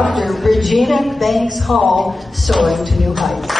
Dr. Regina Banks Hall, Soaring to New Heights.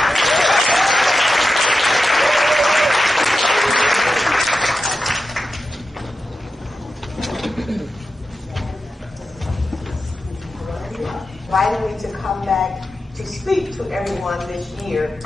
inviting me to come back to speak to everyone this year.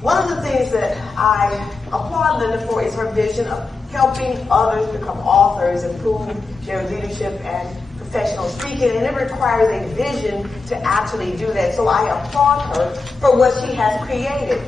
One of the things that I applaud Linda for is her vision of helping others become authors, improve their leadership and professional speaking, and it requires a vision to actually do that. So I applaud her for what she has created.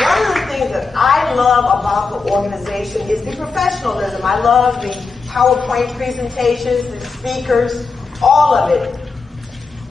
One of the things that I love about the organization is the professionalism. I love the PowerPoint presentations, the speakers, all of it.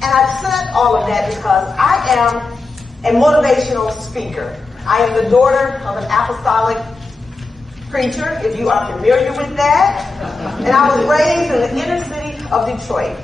And I've said all of that because I am a motivational speaker. I am the daughter of an apostolic preacher, if you are familiar with that. And I was raised in the inner city of Detroit.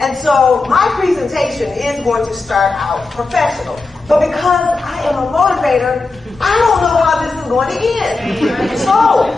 And so my presentation is going to start out professional. But because I am a motivator, I don't know how this is going to end. So,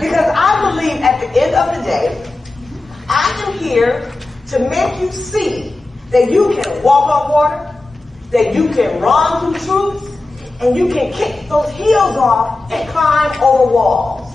because I believe at the end of the day, I am here to make you see that you can walk on water, that you can run through truth, and you can kick those heels off and climb over walls.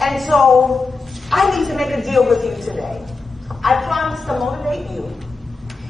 And so I need to make a deal with you today. I promise to motivate you.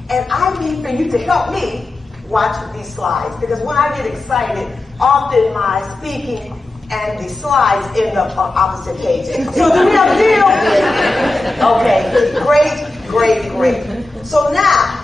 And I need for you to help me watch these slides. Because when I get excited, often my speaking and the slides end up on opposite pages. So the real deal? Okay, great, great, great. So now,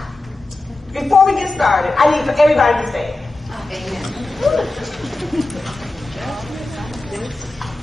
before we get started, I need for everybody to say Amen.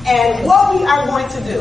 And what we are going to do,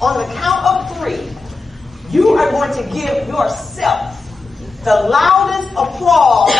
on the count of three, you are going to give yourself the loudest applause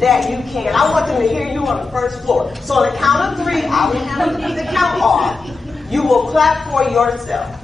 that you can. I want them to hear you on the first floor. So on the count of three, I will have the count off. You will clap for yourself.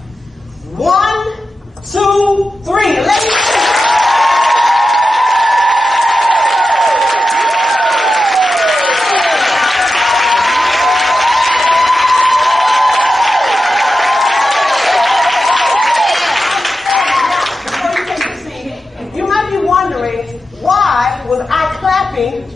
One, two, three. Let me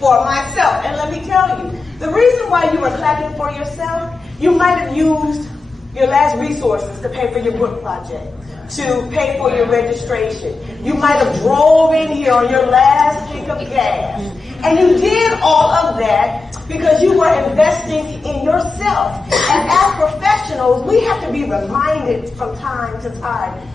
for myself. And let me tell you, the reason why you were clapping for yourself, you might have used your last resources to pay for your book project, to pay for your registration. You might have drove in here on your last tank of gas. And you did all of that because you were investing in yourself. And as professionals, we have to be reminded from time to time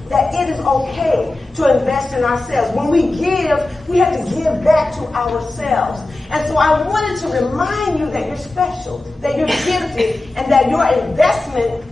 that it is okay to invest in ourselves. When we give, we have to give back to ourselves. And so I wanted to remind you that you're special, that you're gifted, and that your investment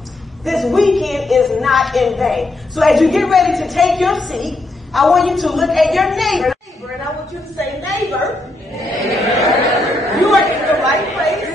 this weekend is not in vain. So as you get ready to take your seat, I want you to look at your neighbor, and I want you to say, neighbor, neighbor. you are in the right place.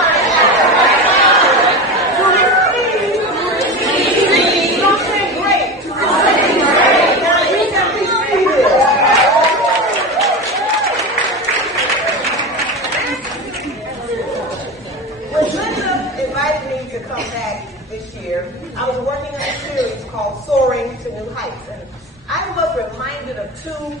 I was working on a series called Soaring to New Heights. And I was reminded of two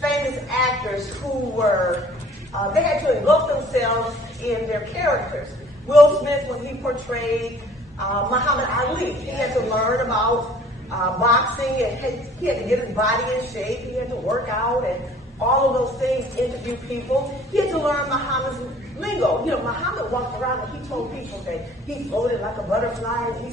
famous actors who were, uh, they had to engulf themselves in their characters. Will Smith, when he portrayed uh, Muhammad Ali, he had to learn about uh, boxing and he had to get his body in shape. He had to work out and all of those things, interview people. He had to learn Muhammad's lingo. You know, Muhammad walked around and he told people that he floated like a butterfly and he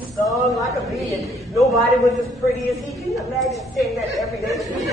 sung like a bee and nobody was as pretty as he. Can you imagine saying that every day? and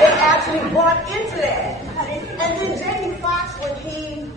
they actually bought into that. And then Jamie Foxx, when he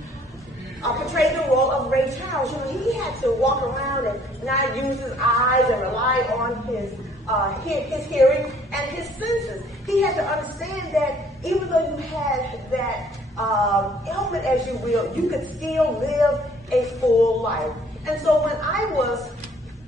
uh, portrayed the role of Ray Charles, you know, he had to walk around and not use his eyes and rely on his uh, his hearing and his senses. He had to understand that even though you had that um, ailment, as you will, you could still live a full life. And so when I was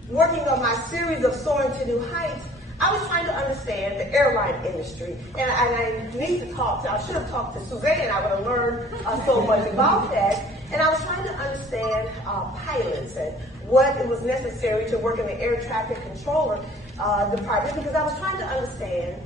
working on my series of Soaring to New Heights, I was trying to understand the airline industry. And, and I need to talk to, I should have talked to Suzanne, I would have learned uh, so much about that. And I was trying to understand uh, pilots and what it was necessary to work in the air traffic controller uh, department because I was trying to understand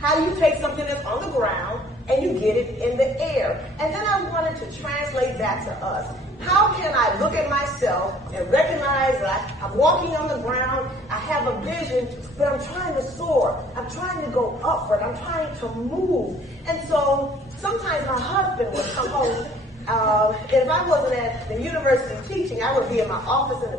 how you take something that's on the ground and you get it in the air. And then I wanted to translate that to us. How can I look at myself and recognize that I'm walking on the ground, I have a vision, but I'm trying to soar. I'm trying to go upward. I'm trying to move. And so sometimes my husband would come home. Uh, if I wasn't at the university teaching, I would be in my office in the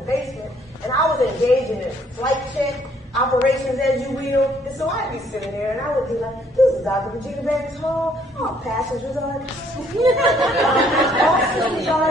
basement, and I was engaged in flight check operations as you will. And so I'd be sitting there and I would be like, this is Dr. Regina Banks Hall. All passengers are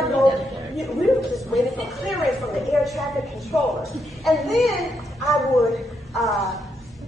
go. We were just waiting for clearance from the air traffic controllers. And then I would, uh,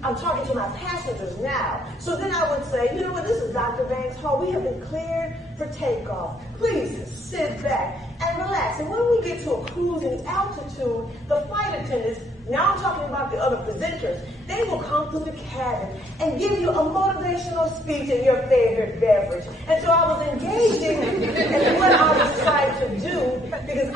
I'm talking to my passengers now. So then I would say, you know what, this is Dr. Banks Hall. We have been cleared for takeoff. Please sit back and relax. And when we get to a cruising altitude, the flight attendants now I'm talking about the other presenters. They will come through the cabin and give you a motivational speech in your favorite beverage. And so I was engaging in what I was trying to do because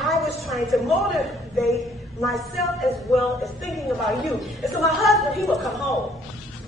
I was trying to motivate myself as well as thinking about you. And so my husband, he would come home.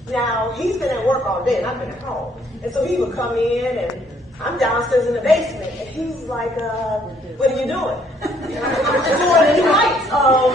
Now, he's been at work all day and I've been at home. And so he would come in and I'm downstairs in the basement, and he's like, uh, what are you doing? I'm doing any lights. Um,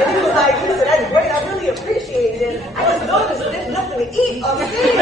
and he was like, he said, that's great, I really appreciate it. And I just noticed there's nothing to eat upstairs.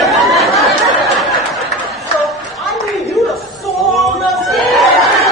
so I need you to soar upstairs.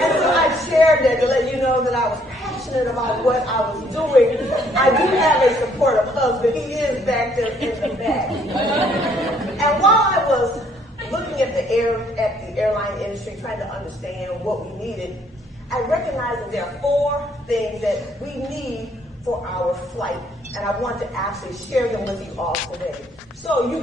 And so I shared that to let you know that I was passionate about what I was doing. I do have a supportive husband. He is back there in the back. And while I was looking at the air at the airline industry, trying to understand what we needed, I recognized that there are four things that we need for our flight. And I want to actually share them with you all today. So you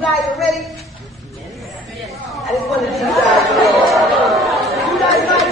guys are ready? I just want to you guys. You guys ready?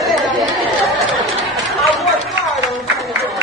I worked hard on trying to get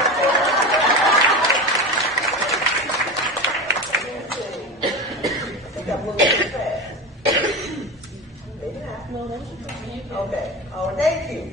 Okay. Oh, thank you.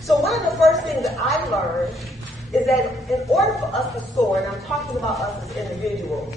So one of the first things that I learned is that in order for us to soar, and I'm talking about us as individuals,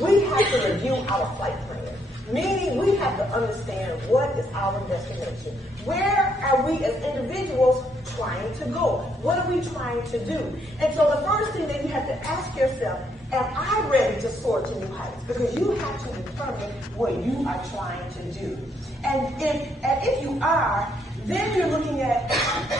we have to review our flight plan. Meaning we have to understand what is our destination. Where are we as individuals trying to go? What are we trying to do? And so the first thing that you have to ask yourself, am I ready to soar to new heights? Because you have to determine what you are trying to do. And if, and if you are, then you're looking at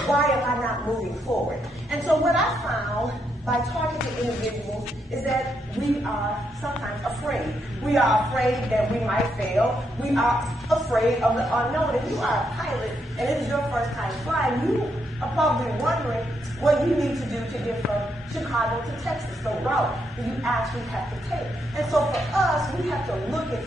why am I not moving forward? And so what I found by talking to individuals is that we are sometimes afraid. We are afraid that we might fail. We are afraid of the unknown. If you are a pilot and it is your first time flying, you are probably wondering what you need to do to get from Chicago to Texas, the route that you actually have to take. And so for us, we have to look at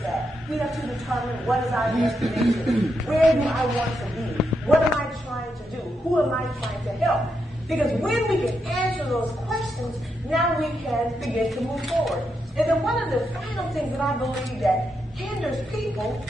that. We have to determine what is our destination. Where do I want to be? What am I trying to do? Who am I trying to help? Because when we can answer those questions, now we can begin to move forward. And then one of the final things that I believe that hinders people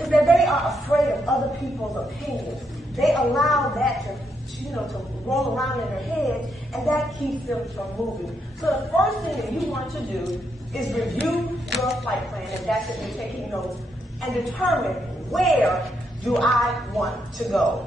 is that they are afraid of other people's opinions. They allow that to, you know, to roll around in their head, and that keeps them from moving. So the first thing that you want to do is review your flight plan, and that's if you're taking notes, and determine where do I want to go.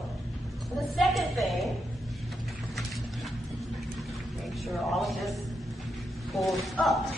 The second thing make sure all of this pulls up,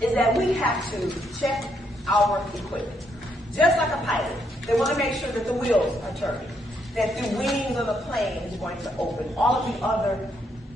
is that we have to check our equipment. Just like a pilot, they want to make sure that the wheels are turning, that the wings of the plane is going to open, all of the other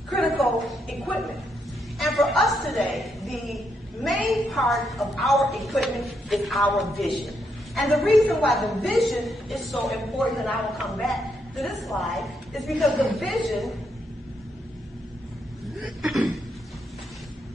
critical equipment. And for us today, the main part of our equipment is our vision. And the reason why the vision is so important, and I will come back to this slide, is because the vision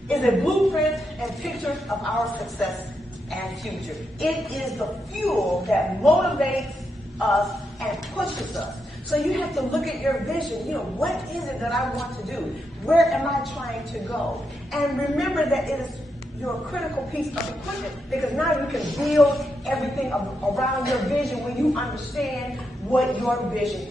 is a blueprint and picture of our success and future. It is the fuel that motivates us and pushes us. So you have to look at your vision. You know, what is it that I want to do? Where am I trying to go? And remember that it is your critical piece of equipment because now you can build everything around your vision when you understand what your vision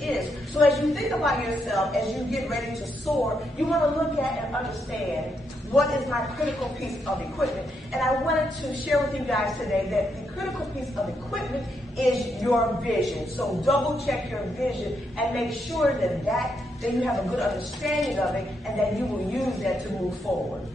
is. So as you think about yourself, as you get ready to soar, you want to look at and understand what is my critical piece of equipment. And I wanted to share with you guys today that the critical piece of equipment is your vision. So double check your vision and make sure that that, that you have a good understanding of it and that you will use that to move forward.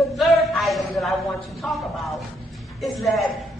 The third item that I want to talk about is that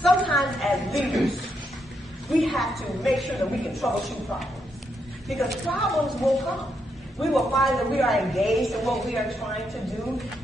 sometimes as leaders, we have to make sure that we can troubleshoot problems. Because problems will come. We will find that we are engaged in what we are trying to do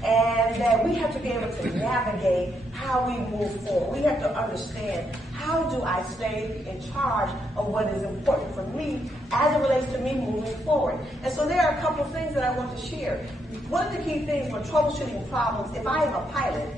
and that we have to be able to navigate how we move forward. We have to understand how do I stay in charge of what is important for me as it relates to me moving forward. And so there are a couple of things that I want to share. One of the key things for troubleshooting problems, if I am a pilot,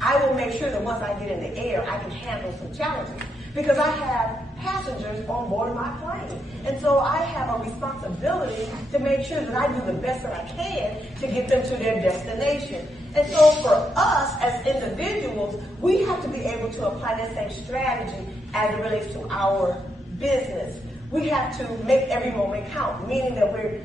I will make sure that once I get in the air, I can handle some challenges because I have passengers on board my plane. And so I have a responsibility to make sure that I do the best that I can to get them to their destination. And so for us as individuals, we have to be able to apply that same strategy as it relates to our business. We have to make every moment count, meaning that we're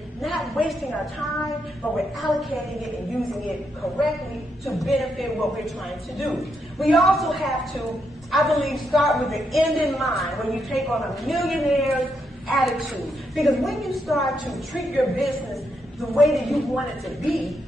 not wasting our time, but we're allocating it and using it correctly to benefit what we're trying to do. We also have to I believe start with the end in mind when you take on a millionaire's attitude. Because when you start to treat your business the way that you want it to be,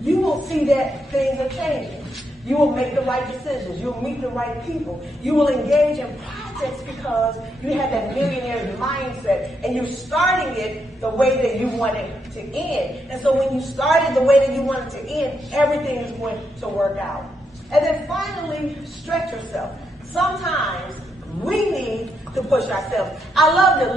you will see that things are changing. You will make the right decisions. You'll meet the right people. You will engage in projects because you have that millionaire's mindset and you're starting it the way that you want it to end. And so when you start it the way that you want it to end, everything is going to work out. And then finally, stretch yourself. Sometimes we need to push ourselves. I love that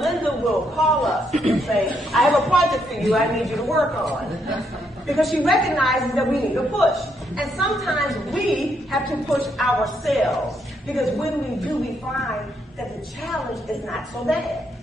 Linda will call us and say, I have a project for you I need you to work on. Because she recognizes that we need to push. And sometimes we have to push ourselves. Because when we do, we find that the challenge is not so bad.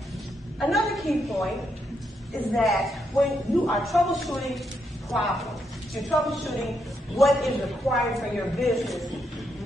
Another key point is that when you are troubleshooting problems, you're troubleshooting what is required for your business,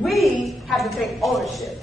we have to take ownership.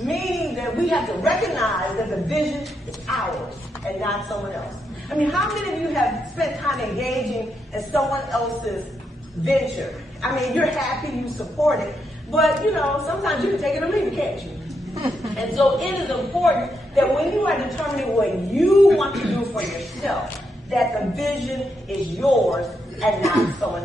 Meaning that we have to recognize that the vision is ours and not someone else. I mean, how many of you have spent time engaging in someone else's venture? I mean, you're happy, you support it, but you know, sometimes you can take it or leave it, can't you? and so it is important that when you are determining what you want to do for yourself, that the vision is yours and not someone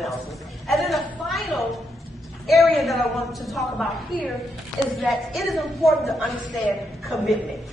else's. And then the final area that I want to talk about here is that it is important to understand commitment.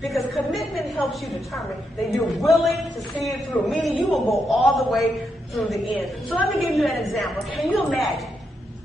Because commitment helps you determine that you're willing to see it through, meaning you will go all the way through the end. So let me give you an example. Can you imagine,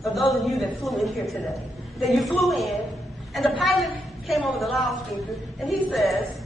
for those of you that flew in here today, that you flew in and the pilot came over the loudspeaker and he says,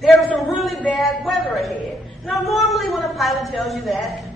there is some really bad weather ahead. Now normally when a pilot tells you that,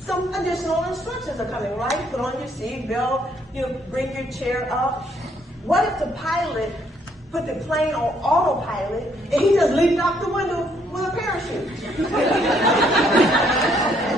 some additional instructions are coming, right? Put on your seatbelt, you bring your chair up. What if the pilot put the plane on autopilot and he just leaped out the window with a parachute?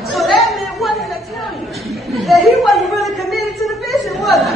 so that meant what did I tell you? That he wasn't really committed to the vision, was he?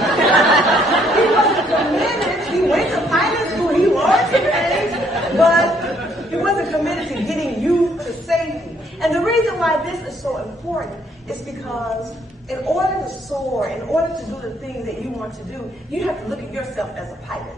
He wasn't committed. He went to pilot school, he learned some things, but he wasn't committed to getting you to safety. And the reason why this is so important is because in order to soar, in order to do the things that you want to do, you have to look at yourself as a pilot.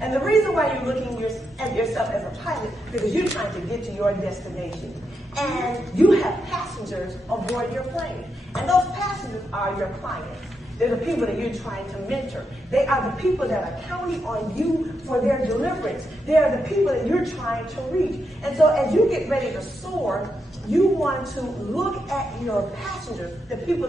And the reason why you're looking at yourself as a pilot, is because you're trying to get to your destination. And you have passengers aboard your plane. And those passengers are your clients. They're the people that you're trying to mentor. They are the people that are counting on you for their deliverance. They are the people that you're trying to reach. And so as you get ready to soar, you want to look at your passengers, the people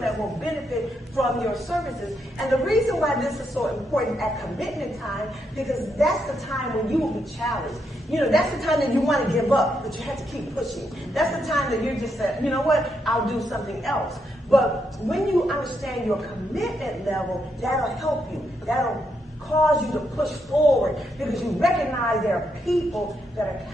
that will benefit from your services. And the reason why this is so important at commitment time, because that's the time when you will be challenged. You know, that's the time that you want to give up, but you have to keep pushing. That's the time that you're just saying, you know what, I'll do something else. But when you understand your commitment level, that'll help you. That'll cause you to push forward because you recognize there are people that are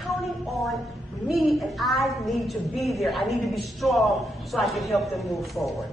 counting on me and I need to be there. I need to be strong so I can help them move forward.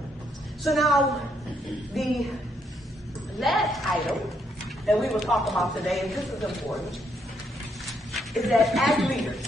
So now, the last item that we will talk about today, and this is important, is that as leaders,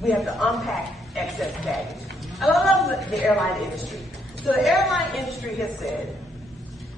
we have to unpack excess baggage. I love the, the airline industry. So the airline industry has said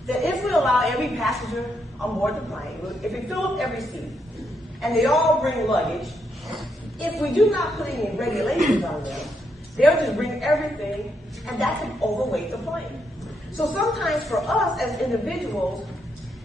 that if we allow every passenger on board the plane, if we fill up every seat, and they all bring luggage, if we do not put any regulations on them, they'll just bring everything, and that can overweight the plane. So sometimes for us as individuals,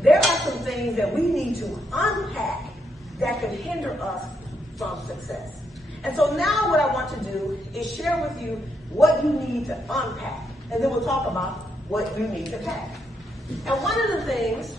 there are some things that we need to unpack that could hinder us from success. And so now what I want to do is share with you what you need to unpack. And then we'll talk about what you need to pack. And one of the things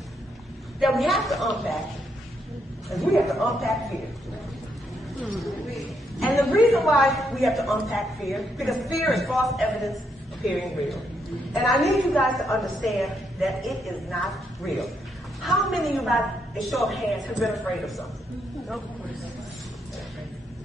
that we have to unpack is we have to unpack fear. And the reason why we have to unpack fear, because fear is false evidence appearing real. And I need you guys to understand that it is not real. How many of you, by a show of hands, have been afraid of something? Of course.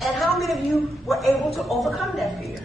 And how many of you were able to overcome that fear?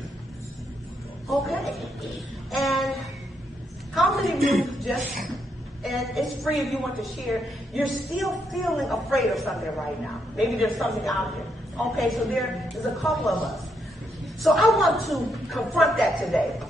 Okay. And how many of you just, and it's free if you want to share, you're still feeling afraid of something right now. Maybe there's something out there. Okay, so there is a couple of us. So I want to confront that today.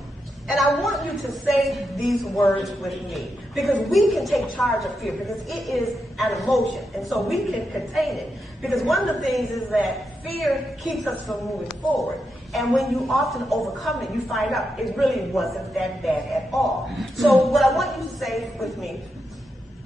And I want you to say these words with me because we can take charge of fear because it is an emotion. And so we can contain it. Because one of the things is that fear keeps us from moving forward. And when you often overcome it, you find out it really wasn't that bad at all. So what I want you to say with me,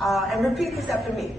uh, and repeat this after me.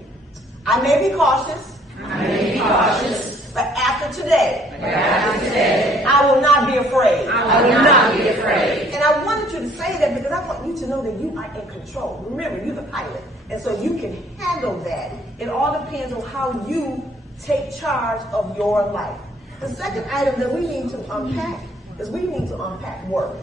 I may be cautious. I may be cautious. But after today, but after today, I will not be afraid. I will not be afraid. And I wanted you to say that because I want you to know that you are in control. Remember, you're the pilot. And so you can handle that. It all depends on how you take charge of your life. The second item that we need to unpack is we need to unpack worry.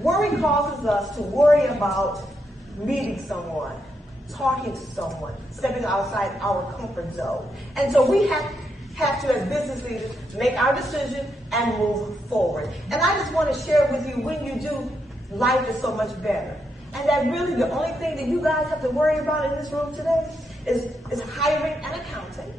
Worry causes us to worry about meeting someone, talking to someone, stepping outside our comfort zone. And so we have have to, as business leaders, make our decision and move forward. And I just want to share with you when you do, life is so much better. And that really the only thing that you guys have to worry about in this room today is, is hiring an accountant.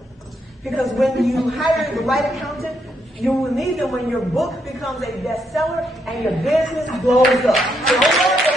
Because when you hire the right accountant, you will need them when your book becomes a bestseller and your business blows up. So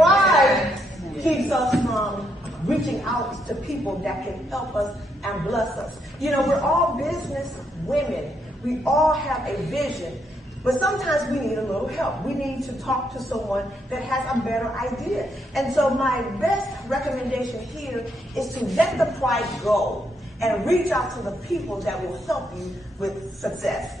keeps us from reaching out to people that can help us and bless us. You know, we're all business women. We all have a vision. But sometimes we need a little help. We need to talk to someone that has a better idea. And so my best recommendation here is to let the pride go and reach out to the people that will help you with success.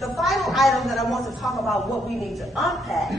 The final item that I want to talk about what we need to unpack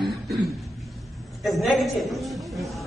is negativity.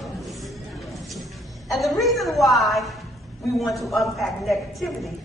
And the reason why we want to unpack negativity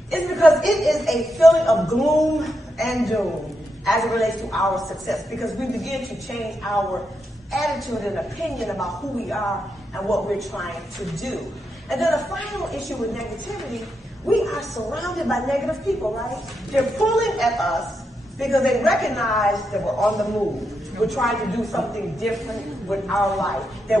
is because it is a feeling of gloom and doom as it relates to our success because we begin to change our attitude and opinion about who we are and what we're trying to do. And then the final issue with negativity, we are surrounded by negative people, right? They're pulling at us because they recognize that we're on the move. We're trying to do something different with our life, that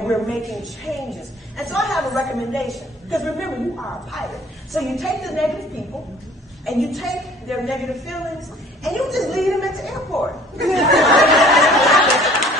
we're making changes. And so I have a recommendation. Because remember, you are a pilot. So you take the negative people and you take their negative feelings and you just leave them at the airport.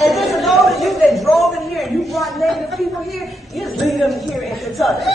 And then for those of you that drove in here and you brought negative people here, you just leave them here in Kentucky. and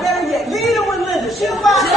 better yet, leave them with Linda. She'll find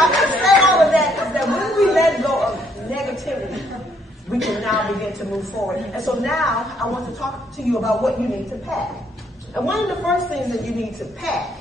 I say all of that is that when we let go of negativity, begin to move forward. And so now I want to talk to you about what you need to pack. And one of the first things that you need to pack,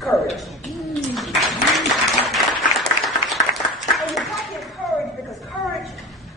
courage. And you're packing courage because courage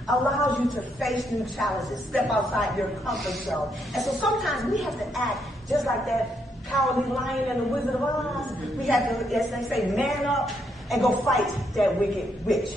allows you to face new challenges, step outside your comfort zone. And so sometimes we have to act just like that cowardly lion and the Wizard of Oz. We have to, as they say, man up and go fight that wicked witch.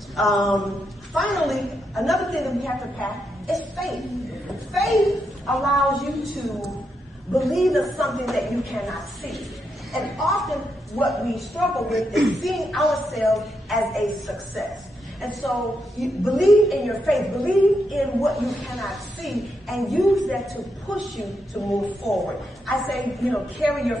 Um, finally, another thing that we have to pack is faith. Faith allows you to believe in something that you cannot see. And often what we struggle with is seeing ourselves as a success. And so you believe in your faith, believe in what you cannot see, and use that to push you to move forward. I say, you know, carry your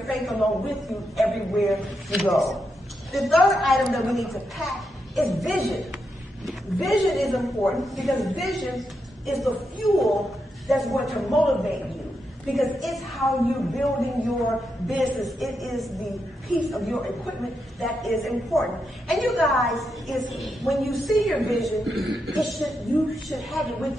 faith along with you everywhere you go. The third item that we need to pack is vision. Vision is important because vision is the fuel that's going to motivate you because it's how you're building your business. It is the piece of your equipment that is important. And you guys, is when you see your vision, it should you should have it with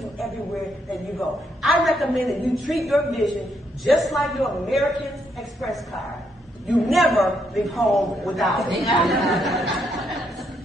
you everywhere that you go. I recommend that you treat your vision just like your American Express card. You never leave home without it.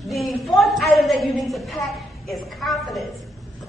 The fourth item that you need to pack is confidence.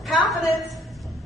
Confidence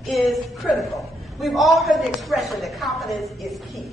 is critical. We've all heard the expression that confidence is key.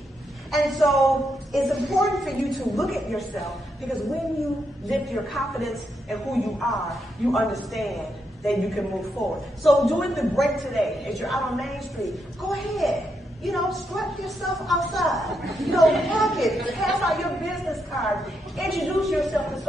And so it's important for you to look at yourself because when you lift your confidence in who you are, you understand that you can move forward. So during the break today, as you're out on Main Street, go ahead. You know, strut yourself outside. You know, walk it. Pass out your business card. Introduce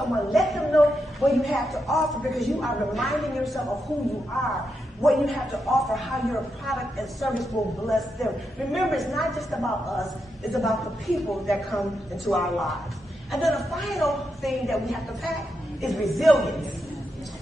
someone. Let them know what you have to offer because you are reminding yourself of who you are what you have to offer, how your product and service will bless them. Remember, it's not just about us, it's about the people that come into our lives. And then the final thing that we have to pack is resilience.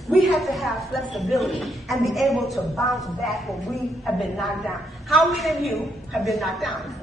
We have to have flexibility and be able to bounce back when we have been knocked down. How many of you have been knocked down?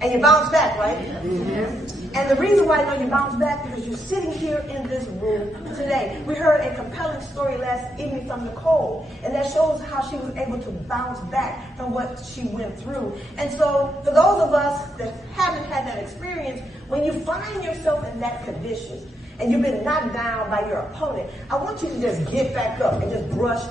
And you bounce back, right? Mm-hmm. And the reason why I know you bounce back because you're sitting here in this room today. We heard a compelling story last evening from Nicole, and that shows how she was able to bounce back from what she went through. And so, for those of us that haven't had that experience, when you find yourself in that condition, and you've been knocked down by your opponent, I want you to just get back up and just brush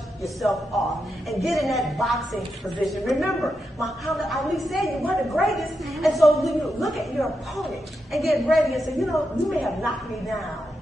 yourself off and get in that boxing position. Remember, Muhammad Ali said you were the greatest. And so when you look at your opponent and get ready and say, you know, you may have knocked me down,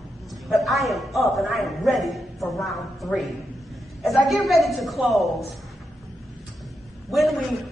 but I am up and I am ready for round three. As I get ready to close, when we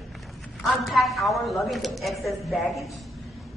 unpack our luggage of excess baggage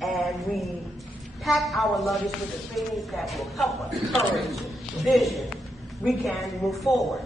and we pack our luggage with the things that will help us, courage, vision, we can move forward.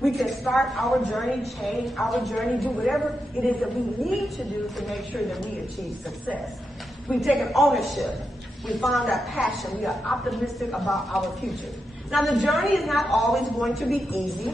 We can start our journey, change our journey, do whatever it is that we need to do to make sure that we achieve success. We've taken ownership. We found our passion. We are optimistic about our future. Now the journey is not always going to be easy.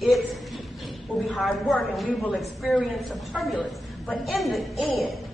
It will be hard work and we will experience some turbulence. But in the end,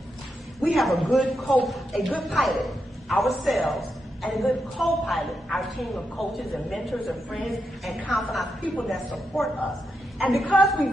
we have a good co a good pilot, ourselves, and a good co-pilot, our team of coaches and mentors and friends and confidants, people that support us. And because we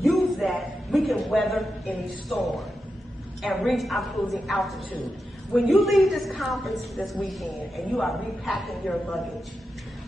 use that, we can weather any storm and reach our cruising altitude. When you leave this conference this weekend and you are repacking your luggage,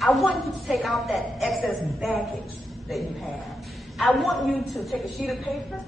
I want you to take out that excess baggage that you have. I want you to take a sheet of paper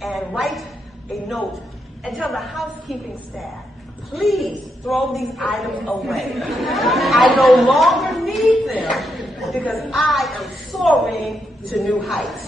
and write a note and tell the housekeeping staff, please throw these items away. I no longer need them because I am soaring to new heights.